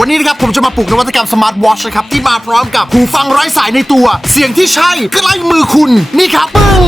วันนี้นะครับผมจะมาปลุกนวัตกรรมสมาร์ทวอชนะครับที่มาพร้อมกับหูฟังไร้สายในตัว เสียงที่ใช่ใกล้มือคุณนี่ครับปึ้ง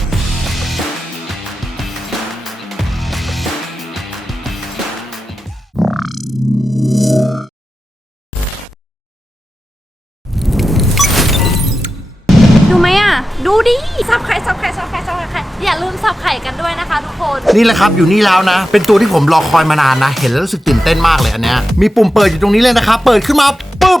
ดูไหมอะ ดูดิ ซับไข่ซับไข่ซับไข่ซับไข่ อย่าลืมสับไข่กันด้วยนะคะทุกคน นี่แหละครับอยู่นี่แล้วนะ เป็นตัวที่ผมรอคอยมานานนะ เห็นแล้วรู้สึกตื่นเต้นมากเลยอันเนี้ยมีปุ่มเปิดอยู่ตรงนี้เลยนะครับ เปิดขึ้นมาปุ๊บ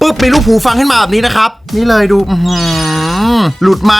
ปุ๊บมีรูปหูฟังขึ้นมาแบบนี้นะครับ นี่เลยดูหลุดไหม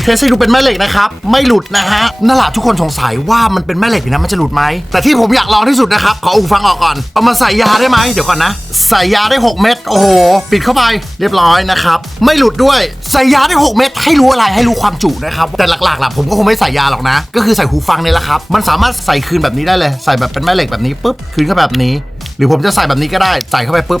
เทสให้ดูเป็นแม่เหล็กนะครับ ไม่หลุดนะฮะนั่นแหละทุกคนสงสัยว่ามันเป็นแม่เหล็กอยู่นะมันจะหลุดไหม แต่ที่ผมอยากลองที่สุดนะครับ ขอหูฟังออกก่อน เอามาใส่ยาได้ไหมเดี๋ยวก่อนนะ ใส่ยาได้ 6 เม็ด โอ้โห ปิดเข้าไปเรียบร้อยนะครับ ไม่หลุดด้วย ใส่ยาได้ 6 เม็ด ให้รู้อะไรให้รู้ความจุนะครับ แต่หลักๆล่ะผมก็คงไม่ใส่ยาหรอกนะ ก็คือใส่หูฟังเนี่ยแหละครับ มันสามารถใส่คืนแบบนี้ได้เลย ใส่แบบเป็นแม่เหล็กแบบนี้ปุ๊บ คืนเข้าแบบนี้ หรือผมจะใส่แบบนี้ก็ได้ ใส่เข้าไปปุ๊บ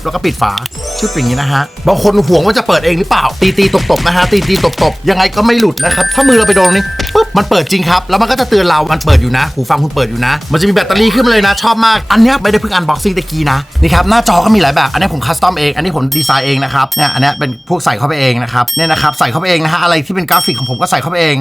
แล้วก็ปิดฝาชึบอย่างนี้นะฮะ บางคนห่วงว่าจะเปิดเองหรือเปล่า ตีตีตบตบๆนะฮะ ตีตีตบตบๆยังไงก็ไม่หลุดนะครับ ถ้ามือเราไปโดนนี้ปุ๊บ มันเปิดจริงครับ แล้วมันก็จะเตือนเรา มันเปิดอยู่นะ หูฟังคุณเปิดอยู่นะ มันจะมีแบตเตอรี่ขึ้นมาเลยนะ ชอบมาก อันนี้ไม่ได้เพิ่งอันบ็อกซิ่งตะกี้นะ นี่ครับ หน้าจอก็มีหลายแบบ อันนี้ผมคัสตอมเอง อันนี้ผมดีไซน์เองนะครับ เนี่ย อันนี้เป็นพวกใส่เข้าไปเองนะครับ เนี่ยนะครับ ใส่เข้าไปเองนะฮะ อะไรที่เป็นกราฟิกของผมก็ใส่เข้าไปเอง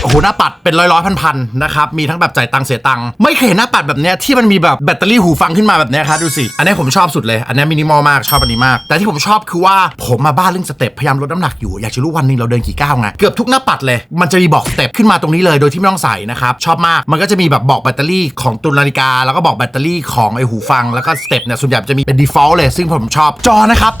โอ้โหหน้าปัดเป็นร้อยร้อยพันพันนะครับมีทั้งแบบจ่ายตังค์เสียตังค์ไม่เคยเห็นหน้าปัดแบบเนี้ยที่มันมีแบบแบตเตอรี่หูฟังขึ้นมาแบบเนี้ยครับดูสิอันนี้ผมชอบสุดเลยอันนี้มินิมอลมากชอบอันนี้มาก แต่ที่ผมชอบคือว่าผมมาบ้าเรื่องสเต็ปพยายามลดน้ำหนักอยู่อยากจะรู้วันหนึงเราเดินกี่ก้าวไงเกือบทุกหน้าปัดเลย มันจะมีบอกสเต็ปขึ้นมาตรงนี้เลยโดยที่ไม่ต้องใส่นะครับชอบมากมันก็จะมีแบบบอกแบตเตอรี่ของตุนนาฬิกา แล้วก็บอกแบตเตอรี่ของไอหูฟังแล้วก็สเต็ปเนี่ยส่วนใหญ่จะมีเป็น default เลย ซึ่งผมชอบจอนะครับเ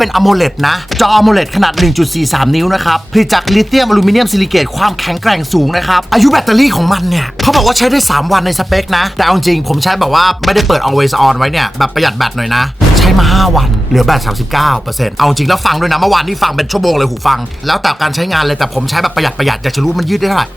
ป็น AMOLED นะจอ AMOLED ขนาด 1.43 นิ้วนะครับผลิตจากลิเธียมอลูมิเนียมซิลิเกตความแข็งแกร่งสูงนะครับอายุแบตเตอรี่ของมันเนี่ยเขาบอกว่าใช้ได้ 3 วันในสเปคนะ แต่เอาจริงผมใช้แบบว่าไม่ได้เปิด always on ไว้เนี่ยแบบประหยัดแบตหน่อยนะใช้มา 5 วัน เหลือแบต39%เอาจริงแล้วฟังด้วยนะ เมื่อวานที่ฟังเป็นชั่วโมงเลยหูฟัง แล้วแต่การใช้งานเลยแต่ผมใช้แบบประหยัดประหยัดอยากจะรู้มันยืดได้เท่าไหร่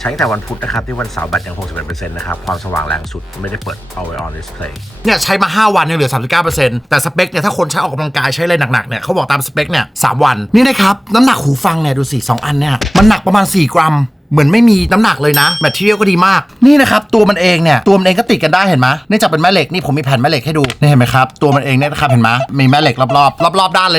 ใช้ตั้งแต่วันพุธนะครับ ที่วันเสาร์แบตยัง 61%นะครับ ความสว่างแรงสุดไม่ได้เปิด always on display เนี่ยใช้มา 5 วันยังเหลือ 39%แต่สเปคเนี่ยถ้าคนใช้ออกกำลังกายใช้อะไรหนักๆเนี่ยเขาบอกตามสเปคเนี่ยสวันนี่นะครับน้ำหนักหูฟังเนี่ยดูสิสองอันเนี่ยมันหนักประมาณ 4 กรัม เหมือนไม่มีน้ำหนักเลยนะแมทเทียลก็ดีมากนี่นะครับตัวมันเองเนี่ยตัวมันเองก็ติดกันได้เห็นไหมเนื่องจากเป็นแม่เหล็กนี่ผมมีแผ่นแม่เหล็กให้ดูนี่เห็นไหมครับตัวมันเองเนี่ยนะครับเห็นไหมมีแม่เหล็กรอบๆรอบๆด้านเล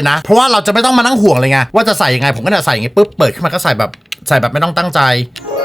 ยนะ เพราะว่าเราจะไม่ต้องมานั่งห่วงเลยไงว่าจะใส่ยังไงผมก็เนี่ยใส่อย่างงี้ปุ๊บเปิดขึ้นมาก็ใส่แบบ ใส่แบบไม่ต้องตั้งใจ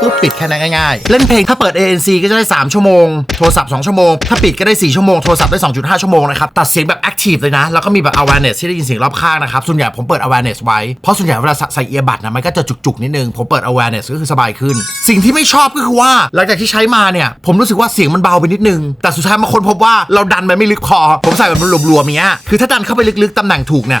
ปุ๊บปิดแค่นั้นง่ายๆ เล่นเพลงถ้าเปิด ANC ก็จะได้ 3 ชั่วโมง โทรศัพท์ 2 ชั่วโมง ถ้าปิดก็ได้ 4 ชั่วโมง โทรศัพท์ได้ 2.5 ชั่วโมงนะครับ ตัดเสียงแบบ active เลยนะ แล้วก็มีแบบ awareness ที่ได้ยินเสียงรอบข้างนะครับ ส่วนใหญ่ผมเปิด awareness ไว้ เพราะส่วนใหญ่เวลาใส่เอียบัดนะมันก็จะจุกๆ นิดนึง ผมเปิด awareness ก็คือสบายขึ้น สิ่งที่ไม่ชอบก็คือว่าหลังจากที่ใช้มาเนี่ยผมรู้สึกว่าเสียงมันเบาไปนิดนึง แต่สุดท้ายมาคนพบว่าเราดันไปไม่ลึกพอผมใส่แบบรวมๆเงี้ยคือถ้าดันเข้าไปลึกๆตำแหน่งถูกเนี่ย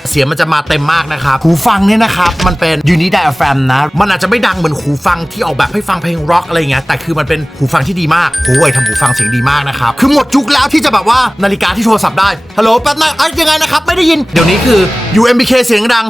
เสียงมันจะมาเต็มมากนะครับหูฟังเนี่ยนะครับมันเป็น unidiaphragm นะมันอาจจะไม่ดงเหมือนหูฟังที่ออกแบบให้ฟังเพลงร็อกอะไรเงี้ยแต่คือมันเป็นหูฟังที่ดีมากหูเว่ยทำหูฟังเสียงดีมากนะครับคือหมดยุคแล้วที่จะแบบว่านาฬิกาที่โทรศัพท์ได้ฮัลโหลแป๊บนึงไอ้ยังไงนะครับไม่ได้ยินเดี๋ยวนี้คือ UMBK เสียงดัง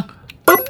ปึ๊บ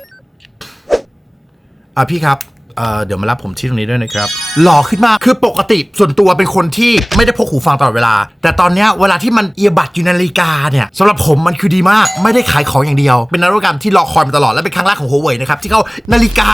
อะพี่ครับ เอ่อเดี๋ยวมารับผมที่ตรงนี้ด้วยนะครับ หล่อขึ้นมาก คือปกติส่วนตัวเป็นคนที่ไม่ได้พกหูฟังตลอดเวลา แต่ตอนเนี้ยเวลาที่มันเอียบัดอยู่ในนาฬิกาเนี่ยสำหรับผมมันคือดีมาก ไม่ได้ขายของอย่างเดียว เป็นนวัตกรรมที่รอคอยมาตลอด และเป็นครั้งแรกของ Huawei นะครับที่เขานาฬิกา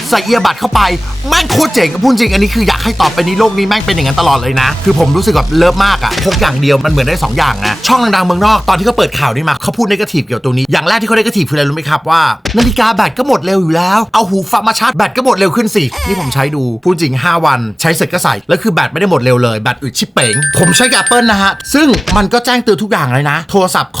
ใส่เอียบัดเข้าไป แม่งโคตรเจ๋งพูดจริง อันนี้คืออยากให้ต่อไปนี้โลกนี้แม่งเป็นอย่างนั้นตลอดเลยนะ คือผมรู้สึกแบบเลิฟมากอะพกอย่างเดียวมันเหมือนได้สองอย่างนะ ช่องดังๆเมืองนอกตอนที่เขาเปิดข่าวนี้มาเขาพูดในกาทีฟเกี่ยวกับตรงนี้ อย่างแรกที่เขาได้กาทีฟคืออะไรรู้ไหมครับว่า นาฬิกาแบตก็หมดเร็วอยู่แล้ว เอาหูฟังมาชาร์จแบตก็หมดเร็วขึ้นสินี่ผมใช้ดู พูดจริง 5 วัน ใช้เสร็จก็ใส่ แล้วคือแบตไม่ได้หมดเร็วเลย แบตอึดชิบเป๋ง ผมใช้กับ Apple นะฮะ ซึ่งมันก็แจ้งเตือนทุกอย่างเลยนะ โทรศัพท์ค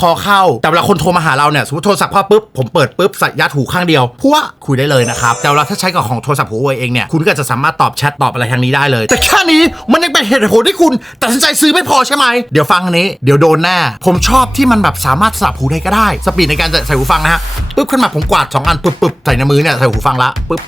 อเข้า แต่เวลาคนโทรมาหาเราเนี่ย สมมติโทรศัพท์เข้าปุ๊บ ผมเปิดปุ๊บใส่ยัดหูข้างเดียวพัวคุยได้เลยนะครับ แต่เวลาถ้าใช้กับของโทรศัพท์หัวเว่ยเองเนี่ย คุณก็จะสามารถตอบแชทตอบอะไรทางนี้ได้เลย แต่แค่นี้มันยังเป็นเหตุผลที่คุณตัดสินใจซื้อไม่พอใช่ไหมเดี๋ยวฟังอันนี้เดี๋ยวโดนแน่ผมชอบที่มันแบบสามารถสลับหูได้ก็ได้ สปีดในการใส่หูฟังนะฮะปุ๊บขึ้นมาผมกวาดสองอันปุ๊บปุ๊บใส่ในมือเนี่ย ใส่หูฟังละปุ๊บ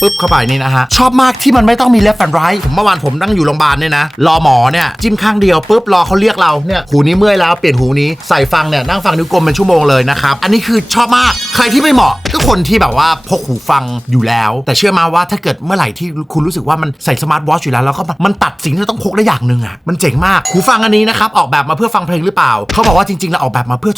ปุ๊บเข้าไปนี่นะฮะ ชอบมากที่มันไม่ต้องมี left and right ผมเมื่อวานผมนั่งอยู่โรงพยาบาลเนี่ยนะ รอหมอเนี่ยจิ้มข้างเดียวปุ๊บรอเขาเรียกเราเนี่ยหูนี้เมื่อยแล้วเปลี่ยนหูนี้ใส่ฟังเนี่ยนั่งฟังนิ้วกลมเป็นชั่วโมงเลยนะครับอันนี้คือชอบมากใครที่ไม่เหมาะก็คนที่แบบว่าพกหูฟังอยู่แล้ว แต่เชื่อมาว่าถ้าเกิดเมื่อไหร่ที่คุณรู้สึกว่ามันใส่สมาร์ทวอชอยู่แล้วแล้วก็มันมันตัดสิ่งที่ต้องพกได้อย่างหนึ่งอะมันเจ๋งมากหูฟังอันนี้นะครับออกแบบมาเพื่อฟังเพลงหรือเปล่าเขาบอกว่าจริงๆเราออกแบบมาเพื่อ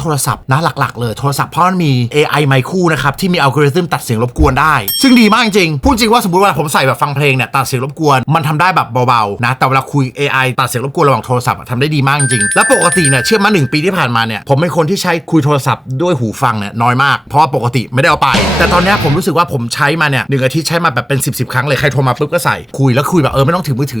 โทรศัพท์นะหลักๆ เลยโทรศัพท์เพราะมันมี AI ไมค์คู่นะครับที่มีอัลกอริทึมตัดเสียงรบกวนได้ ซึ่งดีมากจริงๆพูดจริงว่าสมมติว่าผมใส่แบบฟังเพลงเนี่ยตัดเสียงรบกวนมันทำได้แบบเบาๆนะแต่เวลาคุย AI ตัดเสียงรบกวนระหว่างโทรศัพท์อะทำได้ดีมากจริงแล้วปกติเนี่ยเชื่อมาหนึ่งปีที่ผ่านมาเนี่ยผมเป็นคนที่ใช้คุยโทรศัพท์ด้วยหูฟังเนี่ยน้อยมากเพราะว่าปกติไม่ได้เอาไป แต่ตอนนี้ผมรู้สึกว่าผมใช้มาเนี่ยหนึ่งอาทิตย์ใช้มาแบบเป็น 10บสครั้งเลยใครโทรมาปุ๊บก็ใส่คุยแล้วคุยแบบเออไม่ต้องถือมือถื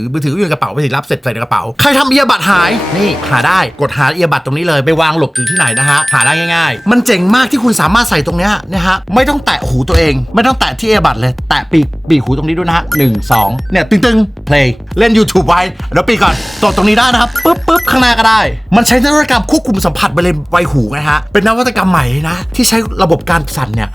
อมือถืออยู่ในกระเป๋าไปสิรับเสร็จใส่ในกระเป๋าใครทำเอียบัตหายนี่หาได้กดหาเอียบัตตรงนี้เลยไปวางหลบอยู่ที่ไหนนะฮะหาได้ง่าย ๆ มันเจ๋งมากที่คุณสามารถใส่ตรงเนี้ยนะฮะไม่ต้องแตะหูตัวเอง ไม่ต้องแตะที่เอียบัตเลยแตะปีกปีกหูตรงนี้ด้วยนะฮะหนึ่งสองเนี่ยตึงๆ play เล่น YouTube ไว้เดี๋ยวปีกก่อนตดตรงนี้ได้นะครับปึ๊บปึ๊บข้างหน้าก็ได้ มันใช้นวัตกรรมควบคุมสัมผัสบริเวณไวหูนะฮะเป็นนวัตกรรมใหม่นะ ที่ใช้ระบบการสั่นเนี่ย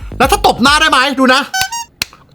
แล้วถ้าตบหน้าได้ไหมดูนะ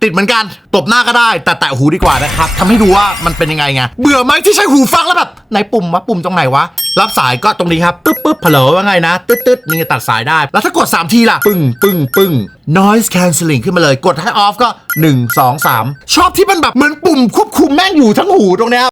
ติดเหมือนกันตบหน้าก็ได้ แต่แตะหูดีกว่านะครับทำให้ดูว่ามันเป็นยังไงไงเบื่อไหมที่ใช้หูฟังแล้วแบบไหนปุ่มวะปุ่มตรงไหนวะรับสายก็ตรงนี้ครับปึ๊บปึ๊บเผลอว่าไงนะ ตึ๊ดตึ๊ดนี่ตัดสายได้ แล้วถ้ากด 3 ทีล่ะ ปึ้งปึ้งปึ้ง noise cancelling ขึ้นมาเลย กดให้ออฟก็ 1 2 3 ชอบที่มันแบบเหมือนปุ่มควบคุมแม่งอยู่ทั้งหูตรงเนี้ย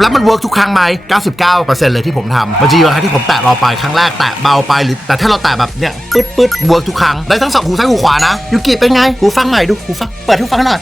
แล้วมันเวิร์กทุกครั้งไหม 99%เลยที่ผมทำบางทีบางครั้งที่ผมแตะเบาไปครั้งแรกแตะเบาไปหรือแต่ถ้าเราแตะแบบเนี้ยปึ๊ดปึ๊ดเวิร์กทุกครั้งได้ทั้งสองหูซ้ายหูขวานะยูกิเป็นไงหูฟังใหม่ดูหูฟังเปิดหูฟังให้หน่อย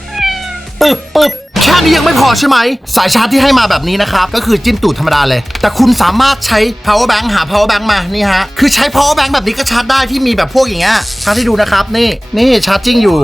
ปึ๊บปึ๊บแค่นี้ยังไม่พอใช่ไหม สายชาร์จที่ให้มาแบบนี้นะครับ ก็คือจิ้มตูดธรรมดาเลย แต่คุณสามารถใช้ power bank หา power bank มา นี่ฮะ คือใช้ power bank แบบนี้ก็ชาร์จได้ที่มีแบบพวกอย่างเงี้ยชาร์จให้ดูนะครับ นี่นี่ชาร์จจิ้งอยู่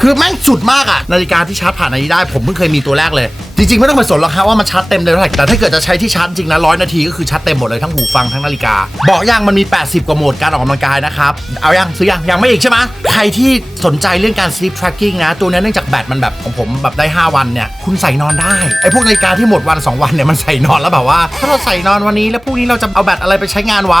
คือแม่งสุดมากอะนาฬิกาที่ชาร์จผ่านอันนี้ได้ ผมเพิ่งเคยมีตัวแรกเลย จริงๆ ไม่ต้องไปสนหรอกครับว่ามันชาร์จเต็มเลยเท่าไหร่แต่ถ้าเกิดจะใช้ที่ชาร์จจริงนะร้อยนาทีก็คือชาร์จเต็มหมดเลยทั้งหูฟังทั้งนาฬิกาบอกยังมันมี 80 กว่าโหมดการออกกำลังกายนะครับเอายังซื้อยังยังไม่อีกใช่ไหมใครที่สนใจเรื่องการ sleep tracking นะ ตัวนี้เนื่องจากแบตมันแบบของผมแบบได้ 5 วันเนี่ยคุณใส่นอนได้ไอ้พวกนาฬิกาที่หมดวัน 2 วันเนี่ยมันใส่นอนแล้วแบบว่า ถ้าเราใส่นอนวันนี้แล้วพรุ่งนี้เราจะเอาแบตอะไรไปใช้งานวะ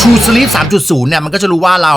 True Sleep 3.0 เนี่ยมันก็จะรู้ว่าเรา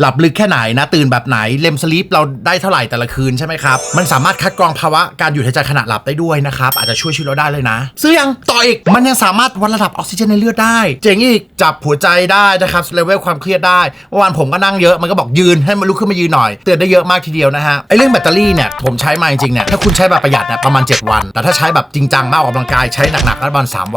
หลับลึกแค่ไหนนะตื่นแบบไหนเลมสลีปเราได้เท่าไหร่แต่ละคืนใช่ไหมครับมันสามารถคัดกรองภาวะการหยุดหายใจขณะหลับได้ด้วยนะครับอาจจะช่วยชีวิตเราได้เลยนะซื้อยังต่ออีกมันยังสามารถวัดระดับออกซิเจนในเลือดได้ เจ๋งอีกจับหัวใจได้นะครับเลเวลความเครียดได้เมื่อวานผมก็นั่งเยอะมันก็บอกยืนให้มันลุกขึ้นมายืนหน่อยเตือนได้เยอะมากทีเดียวนะฮะไอเรื่องแบตเตอรี่เนี่ยผมใช้มาจริงๆเนี่ยถ้าคุณใช้แบบประหยัดเนี่ยประมาณ 7 วัน แต่ถ้าใช้แบบจริงจังมากออกกำลังกายใช้หนักๆก็ประมาณ3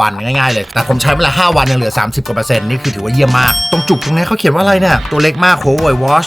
วันง่ายๆเลยแต่ผมใช้มาละ5วันยังเหลือ 30กว่าเปอร์เซ็นต์นี่คือถือว่าเยี่ยมมาก ตรงจุกตรงนี้เขาเขียนว่าอะไรเนี่ยตัวเล็กมากโค้วอช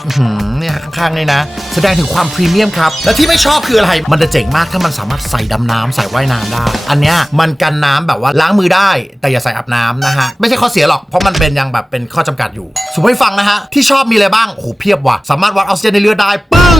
เนี่ยข้างๆนี่นะ แสดงถึงความพรีเมียมครับและที่ไม่ชอบคืออะไรมันจะเจ๋งมากถ้ามันสามารถใส่ดำน้ำใส่ว่ายน้ำได้ อันเนี้ยมันกันน้ำแบบว่าล้างมือได้ แต่อย่าใส่อาบน้ำนะฮะ ไม่ใช่ข้อเสียหรอก เพราะมันเป็นยังแบบเป็นข้อจำกัดอยู่ สมมติให้ฟังนะฮะ ที่ชอบมีอะไรบ้างโอ้โหเพียบว่ะ สามารถวัดออกซิเจนในเลือดได้ปึ้ง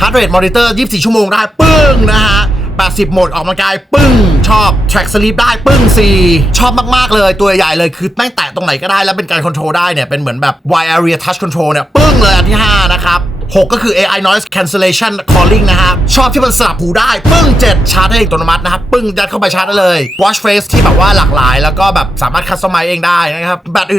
ฮาร์ดเรทมอนิเตอร์24 ชั่วโมงได้ปึ้งนะฮะ80โหมดออกกำลังกายปึ้ง ชอบ track sleep ได้ปึ้ง 4 ชอบมาก ๆ เลยตัวใหญ่เลยคือแม่งแตะตรงไหนก็ได้แล้วเป็นการคอนโทรลได้เนี่ยเป็นเหมือนแบบ wide area touch control เนี่ยปึ้งเลยอันที่ 5 นะครับ 6 ก็คือ AI noise cancellation calling นะครับชอบที่มันสลับหูได้ ปึ้ง 7 ชาร์จให้อัตโนมัตินะครับ ปึ้งยัดเข้าไปชาร์จได้เลย watch face ที่แบบว่าหลากหลาย แล้วก็แบบสามารถคัสตอมไมเองได้นะครับ แบตอึ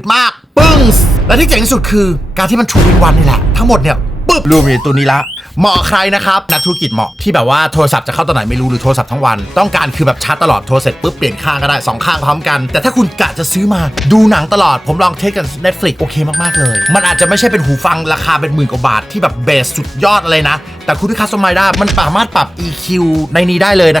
ดมาก ปึ้ง และที่เจ๋งที่สุดคือการที่มัน two in one นี่แหละ ทั้งหมดเนี่ยปึ๊บรวมอยู่ตัวนี้ละ เหมาะใครนะครับนักธุรกิจเหมาะที่แบบว่าโทรศัพท์จะเข้าตอนไหนไม่รู้หรือโทรศัพท์ทั้งวัน ต้องการคือแบบชาร์จตลอดโทรเสร็จปุ๊บเปลี่ยนข้างก็ได้ 2 ข้างพร้อมกัน แต่ถ้าคุณกะจะซื้อมาดูหนังตลอดผมลองเทสกัน Netflix โอเคมากๆเลย มันอาจจะไม่ใช่เป็นหูฟังราคาเป็นหมื่นกว่าบาทที่แบบเบสสุดยอดอะไรนะ แต่คุณที่คัสตอมไมได้มันสามารถปรับ EQ ในนี้ได้เลยน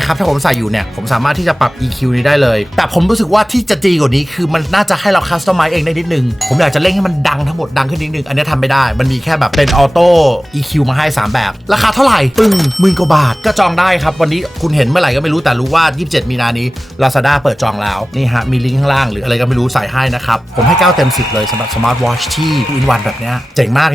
ะครับถ้าผมใส่อยู่เนี่ยผมสามารถที่จะปรับ EQ นี้ได้เลย แต่ผมรู้สึกว่าที่จะดีกว่านี้คือมันน่าจะให้เราคัสตอมไมเองได้นิดนึงผมอยากจะเร่งให้มันดังทั้งหมดดังขึ้นนิดนึงอันนี้ทำไม่ได้ มันมีแค่แบบเป็นออโต้ EQ มาให้ 3 แบบราคาเท่าไหร่ ปึ้งหมื่นกว่าบาทก็จองได้ครับ วันนี้คุณเห็นเมื่อไหร่ก็ไม่รู้แต่รู้ว่า 27 มีนานี้ Lazada เปิดจองแล้ว นี่ฮะ มีลิงก์ข้างล่างหรืออะไรก็ไม่รู้ใส่ให้นะครับ ผมให้ 9 เต็ม 10 เลยสำหรับสมาร์ทวอชที่อินวันแบบเนี้ยเจ๋งมากจ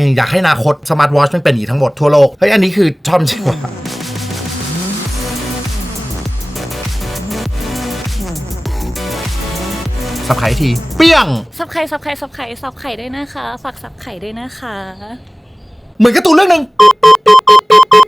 ริงๆอยากให้อนาคตสมาร์ทวอชมันเป็นอย่างนี้ทั้งหมดทั่วโลกเฮ้ยอันนี้คือชอบจริงว่ะสับไข่ที เปี้ยง ซับไข่ซับไข่ซับไข่ซับไข่ด้วยนะคะ ฝากซับไข่ด้วยนะคะ เหมือนการ์ตูนเรื่องหนึ่ง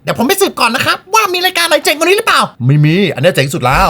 เดี๋ยวผมไปสืบก่อนนะครับว่ามีรายการอะไรเจ๋งกว่านี้หรือเปล่า ไม่มี อันนี้เจ๋งสุดแล้ว